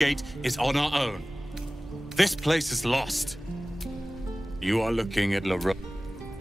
Gate is on our own. This place is lost. You are looking at Laro...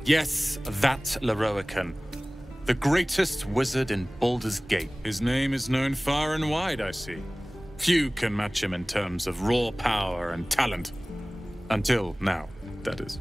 Yes, that Lorroakan. The greatest wizard in Baldur's Gate. His name is known far and wide, I see. Few can match him in terms of raw power and talent. Until now, that is.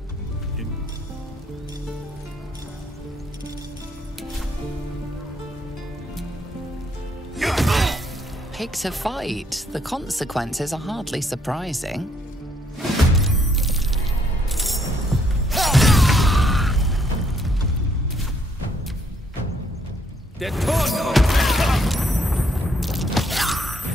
Pick to fight. The consequences are hardly surprising.